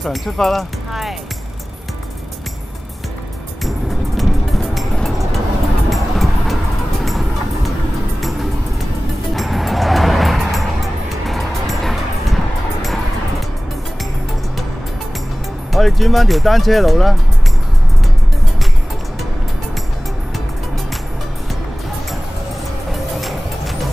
晨出發啦！係。我哋轉翻條單車路啦。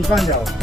轉翻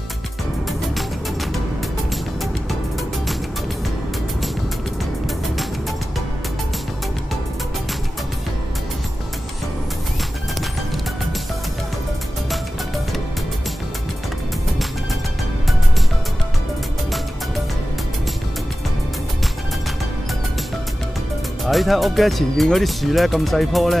嗱，你睇屋嘅前邊嗰啲樹咧，咁細棵咧，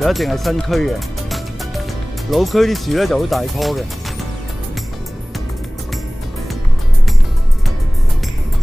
就一定係新區嘅。老區啲樹咧就好大棵嘅。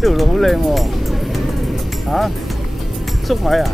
呢條路好靚喎，嚇，粟米啊！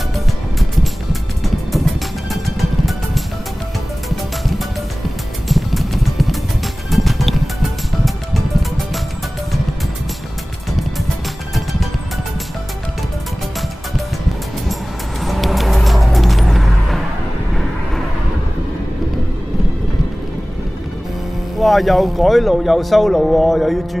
哇！又改路又修路喎，又要轉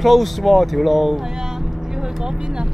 close 喎條路係啊，要去嗰邊啊，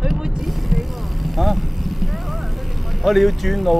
佢會指示你喎。嚇，我哋要轉路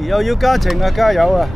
喎，又要加程啊，加油啊！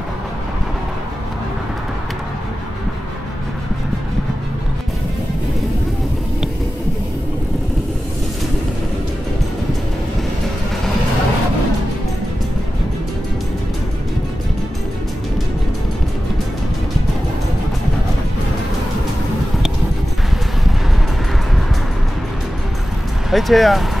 睇車啊！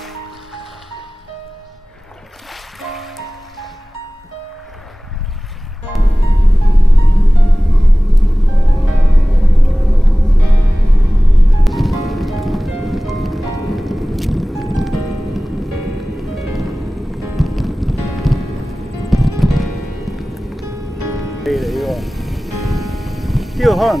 呢度可能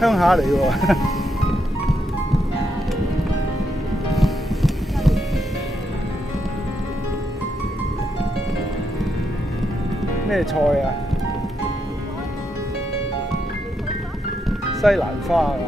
鄉下嚟喎。咩菜啊？西蘭花啊！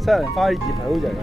西蘭花啲葉係好似係咁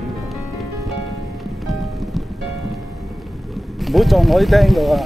嘅，唔好撞我啲釘度啊！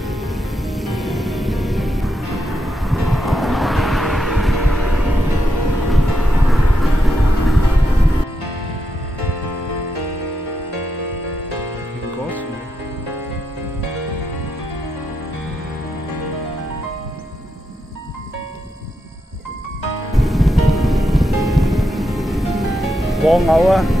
黄牛啊！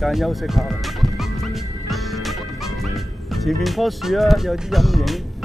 間休息下。前面棵樹啊，有啲陰影。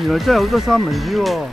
原來真係好多三文魚喎、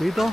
幾多？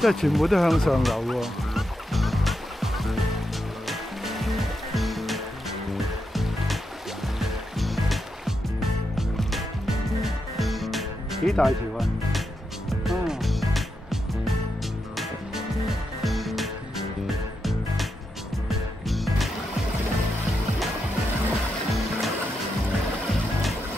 即係全部都向上流喎、大條啊！嗯。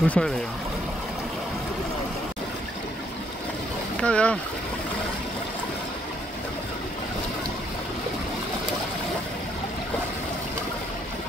好犀利啊！加油！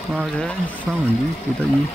哇！嘅三文魚幾得意。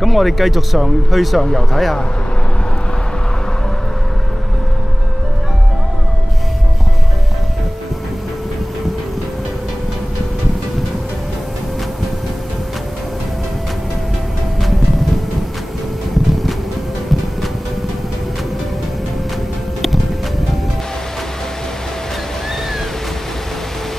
咁我哋繼續上去上游睇下。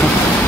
Thank you.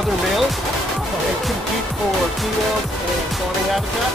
other males and compete for females and spawning habitat.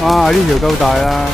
哇！呢条够大啦。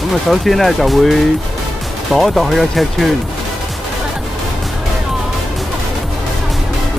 咁啊，首先咧就会度一度佢嘅尺寸。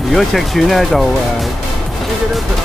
如果尺寸咧就诶、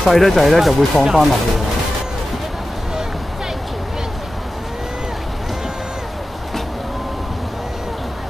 细得滞咧，就会放翻落去。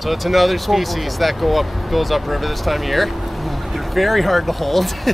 So it's another species that go up goes upriver this time of year. They're very hard to hold.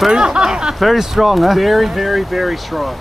Very, very strong 啊！very, very, very strong.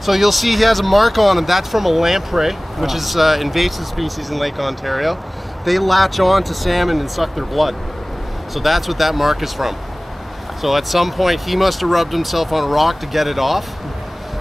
So you'll see he has a mark on him. That's from a lamprey, which is uh, invasive species in Lake Ontario. They latch on to salmon and suck their blood. So that's what that mark is from. So at some point he must have rubbed himself on a rock to get it off.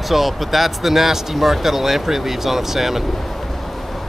So, but that's the nasty mark that a lamprey leaves on a salmon.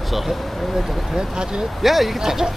So. Can touch it? Yeah, you can touch it.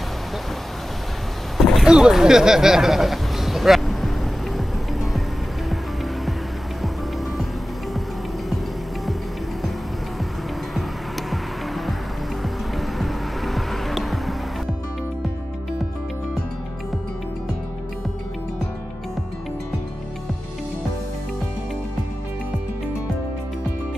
right.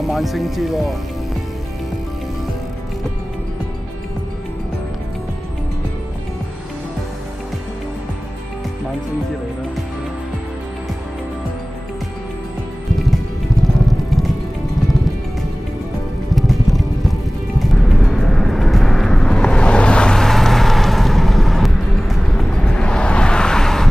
萬聖節喎、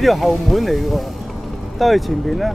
呢？條後門嚟嘅喎，兜去前面咧。